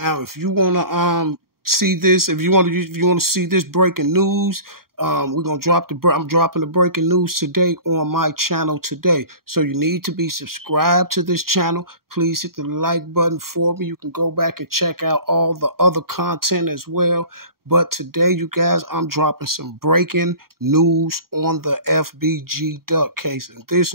Now, if you wanna um see this, if you want to, if you want to see this breaking news, um, we're gonna drop the. I'm dropping the breaking news today on my channel today. So you need to be subscribed to this channel. Please hit the like button for me. You can go back and check out all the other content as well. But today, you guys, I'm dropping some breaking news on the FBG Duck case. And this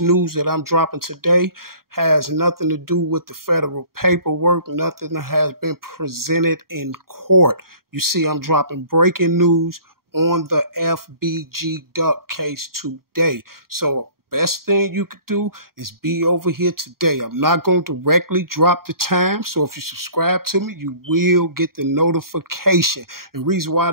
news that I'm dropping today has nothing to do with the federal paperwork, nothing that has been presented in court. You see, I'm dropping breaking news on the FBG Duck case today. So best thing you could do is be over here today. I'm not going to directly drop the time, so if you subscribe to me, you will get the notification. And reason why I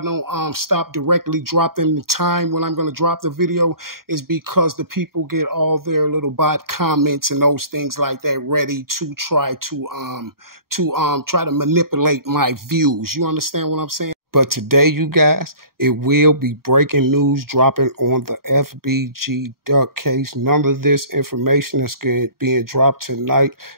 don't um, stop directly dropping the time when I'm going to drop the video is because the people get all their little bot comments and those things like that ready to try to um to um try to manipulate my views. You understand what I'm saying? But today, you guys, it will be breaking news dropping on the FBG duck case. None of this information that's being dropped tonight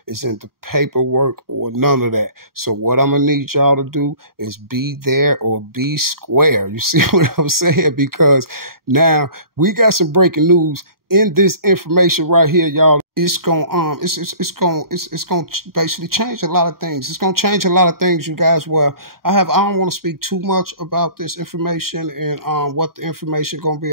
is in the paperwork or none of that. So what I'm going to need y'all to do is be there or be square. You see what I'm saying? Because now we got some breaking news in this information right here, y'all, it's gonna um, it's it's it's gonna it's it's gonna basically change a lot of things. It's gonna change a lot of things, you guys. Well, I have I don't want to speak too much about this information and um what the information gonna be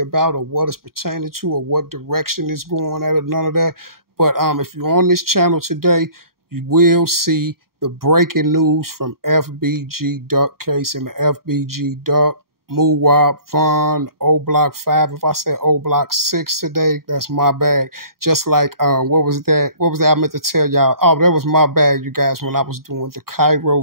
about or what it's pertaining to or what direction it's going at or none of that. But um, if you're on this channel today, you will see the breaking news from FBG Duck case and the FBG Duck Muwab, Von, O Block 5. If I said O Block 6 today, that's my bag. Just like, um, what was that? What was that I meant to tell y'all? Oh, that was my bag, you guys, when I was doing the Cairo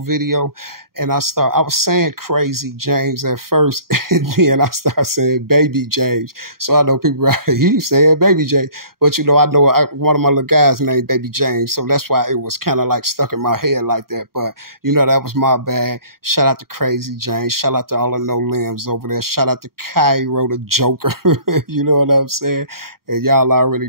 video. And I start, I was saying crazy James at first. And then I start saying baby James. So I know people, right, he said baby James. But you know, I know I, one of my little guys named baby James. So that's why it was kind of like stuck in my head like that. But you know, that was my bag. Shout out to crazy James. Shout out to all of No Limbs over there. Shout out to Cairo the Joker. you know what I'm saying? And y'all already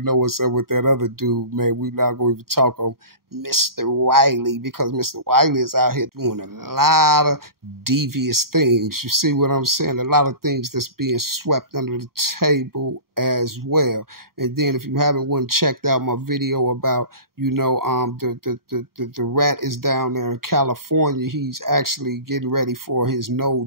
know what's up with that other dude, man. We not going to even talk on Mr. Wiley because Mr. Wiley is out here doing a lot of devious things. You see what I'm saying? A lot of things that's being swept under the table as well. And then if you haven't one checked out my video about, you know, um the the, the, the, the rat is down there in California. He's actually getting ready for his no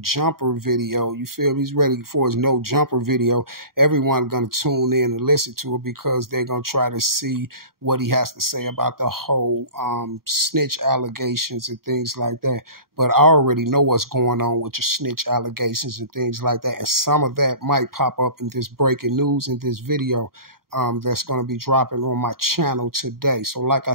jumper video. You feel me? He's ready for his no jumper video. Everyone gonna tune in and listen to it because they're gonna try to see what he has to say about the whole um, snitch allegations and things like that. But I already know what's going on with your snitch allegations and things like that. And some of that might pop up in this breaking news in this video um, that's going to be dropping on my channel today. So like I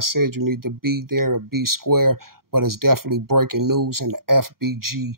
said, you need to be there or be square. But it's definitely breaking news in the FBG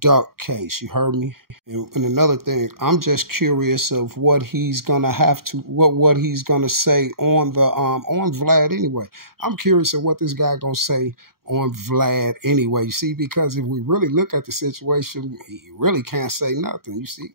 Duck case. You heard me? And, and, another thing, I'm just curious of what he's gonna have to what what he's gonna say on the um on Vlad anyway. I'm curious of what this guy gonna say on Vlad anyway. You see, because if we really look at the situation, he really can't say nothing. You see,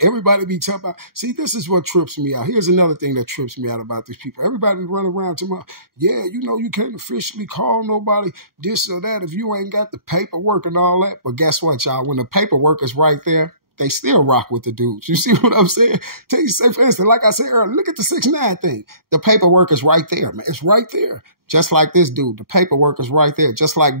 everybody be talking about. See, this is what trips me out. Here's another thing that trips me out about these people. Everybody run around to my, yeah, you know, you can't officially call nobody this or that if you ain't got the paperwork and all that. But guess what, y'all? When the paperwork is right there, they still rock with the dudes. You see what I'm saying? Take say for instance, like I said earlier, look at the six nine thing. The paperwork is right there, man. It's right there. Just like this dude, the paperwork is right there. Just like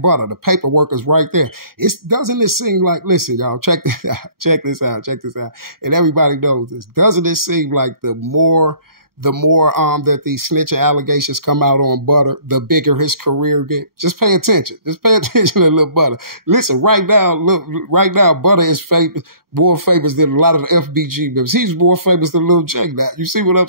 Butta, the paperwork is right there. It's doesn't it seem like listen, y'all, check this out, check this out, check this out. And everybody knows this. Doesn't it seem like the more the more um that these snitching allegations come out on Butta, the bigger his career get. Just pay attention. Just pay attention to little Butta. Listen, right now, look, right now, Butta is famous, more famous than a lot of the FBG members. He's more famous than Lil Jay now. You see what I'm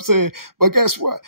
saying? But guess what?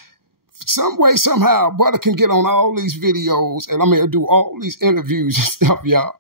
Some way, somehow, Butta can get on all these videos and I mean, do all these interviews and stuff, y'all,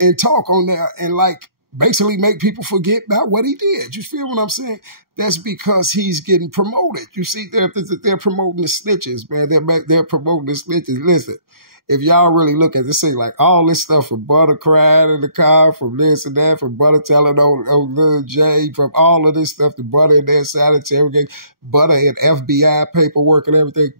and talk on there and like basically make people forget about what he did. You feel what I'm saying? That's because he's getting promoted. You see, they're, they're promoting the snitches, man. They're, they're promoting the snitches. Listen, if y'all really look at this, see like all this stuff from Butta crying in the car, from this and that, from Butta telling old, old little Jay, from all of this stuff, the Butta in their sanitary game, Butta and FBI paperwork and everything.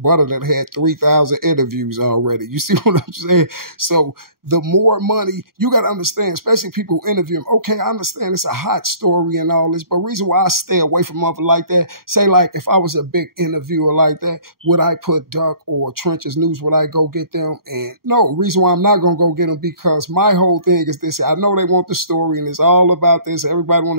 Butta that had 3,000 interviews already. You see what I'm saying? So the more money, you got to understand, especially people who interview him. Okay, I understand it's a hot story and all this, but reason why I stay away from mother like that, say like if I was a big interviewer like that, would I put Duck or Trenches News, would I go get them? And no, reason why I'm not going to go get them because my whole thing is this. I know they want the story and it's all about this. Everybody want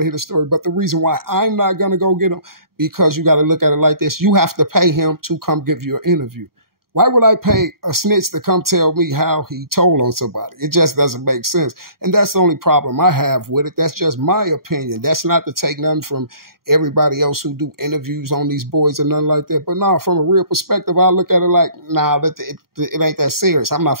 to hear the story. But the reason why I'm not going to go get them because you got to look at it like this. You have to pay him to come give you an interview. Why would I pay a snitch to come tell me how he told on somebody? It just doesn't make sense. And that's the only problem I have with it. That's just my opinion. That's not to take nothing from everybody else who do interviews on these boys and nothing like that. But no, from a real perspective, I look at it like, nah, it, it, it ain't that serious. I'm not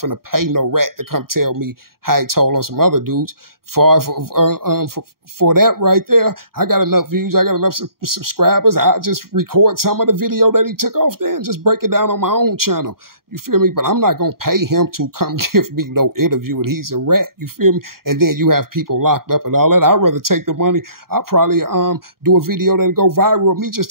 going to pay no rat to come tell me how he told on some other dudes. For, for, uh, um, for, for that right there, I got enough views. I got enough subscribers. I just record some of the video that he took off there and just break it down on my own channel. You feel me? But I'm not to pay him to come give me no interview and he's a rat. You feel me? And then you have people locked up and all that. I'd rather take the money. I'll probably um do a video that'll go viral. Me just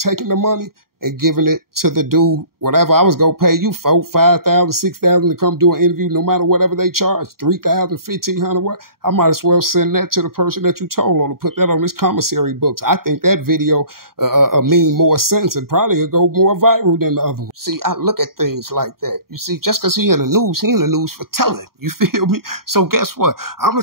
taking the money and giving it to the dude, whatever I was gonna pay you, four, five thousand, six thousand to come do an interview, no matter whatever they charge, three thousand, fifteen hundred, what I might as well send that to the person that you told on to put that on his commissary books. I think that video uh, uh, uh mean more sense and probably go more viral than the other one. See, I look at things like that. You see, just because he in the news, he in the news for telling. You feel me? So guess what? I'm the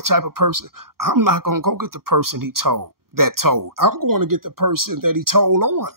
type of person. I'm not gonna go get the person he told that told. I'm going to get the person that he told on.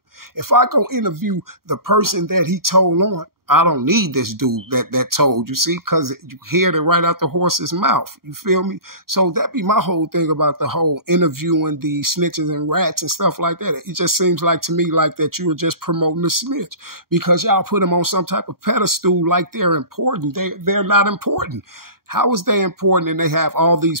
If I go interview the person that he told on, I don't need this dude that that told you see because you hear it right out the horse's mouth. You feel me? So that be my whole thing about the whole interviewing the snitches and rats and stuff like that. It just seems like to me like that you were just promoting the snitch because y'all put them on some type of pedestal like they're important. They they're not important. How is they important and they have all these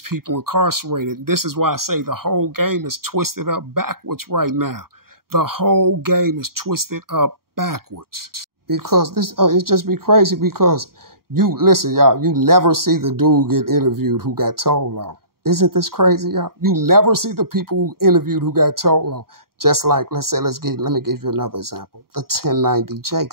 people incarcerated? This is why I say the whole game is twisted up backwards right now. The whole game is twisted up backwards. Because this, oh, it just be crazy because you, listen, y'all, you never see the dude get interviewed who got told on. Isn't this crazy, y'all? You never see the people who interviewed who got told on. Just like, let's say, let's get, let me give you another example. The 1090 Jake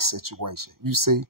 situation. You see,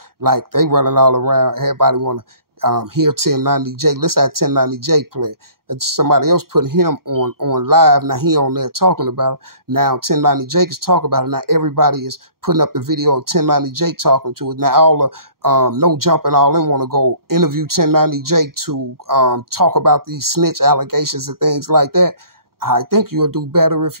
like they running all around. Everybody want to um, hear 1090 Jake. Let's have 1090 Jake play. It's somebody else putting him on on live. Now he on there talking about it. Now 1090 Jake is talking about it. Now everybody is putting up the video of 1090 Jake talking to it. Now all the um, no jumping all in want to go interview 1090 Jake to um, talk about these snitch allegations and things like that. I think you'll do better if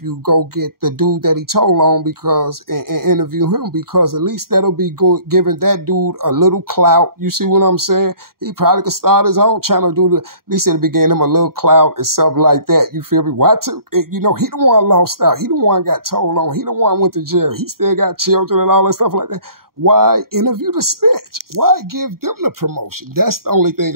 you go get the dude that he told on because and, and interview him because at least that'll be good, giving that dude a little clout. You see what I'm saying? He probably could start his own channel, do the at least it'll be getting him a little clout and something like that. You feel me? Why to eh, you know he the one lost out. He the one got told on. He the one went to jail. He still got children and all that stuff like that. Why interview the snitch? Why give them the promotion? That's the only thing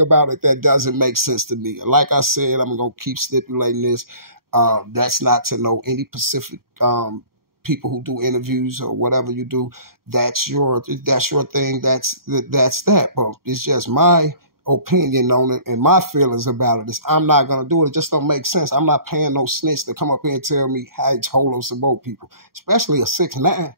about it that doesn't make sense to me. Like I said, I'm gonna keep stipulating this. Um, that's not to know any Pacific um, people who do interviews or whatever you do. That's your that's your thing. That's that's that. But it's just my opinion on it and my feelings about it is I'm not gonna do it. It just don't make sense. I'm not paying no snitch to come up here and tell me how he told on some more people, especially a six nine.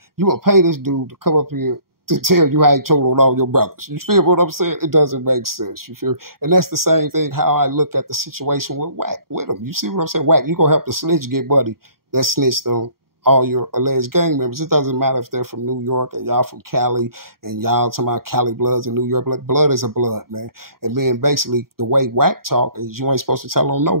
You will pay this dude to come up here to tell you how he told on all your brothers. You feel what I'm saying? It doesn't make sense. You feel? And that's the same thing how I look at the situation with Wack with him. You see what I'm saying? Wack, you're gonna help the snitch get buddy that snitched on all your alleged gang members. It doesn't matter if they're from New York and y'all from Cali and y'all talking about Cali Bloods and New York. Blood, blood is a blood, man. And then basically the way Wack talk is you ain't supposed to tell on no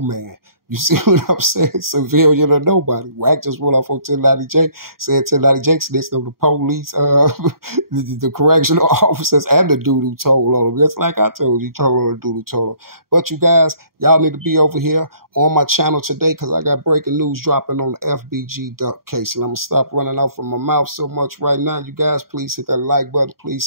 man. You see what I'm saying? Civilian or nobody. Wack just went off on 1090 Jake, said 1090 Jake snitched on the police, uh, the, the, correctional officers, and the dude who told on him. Just like I told you, told on the dude who told him. But you guys, y'all need to be over here on my channel today because I got breaking news dropping on the FBG duck case. And I'm going to stop running out from my mouth so much right now. You guys, please hit that like button. Please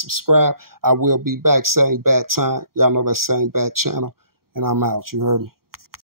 subscribe. I will be back same bad time. Y'all know that same bad channel. And I'm out. You heard me?